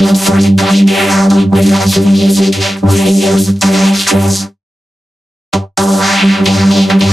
Don't forget to get out of my house music, radios, ears are Oh, I am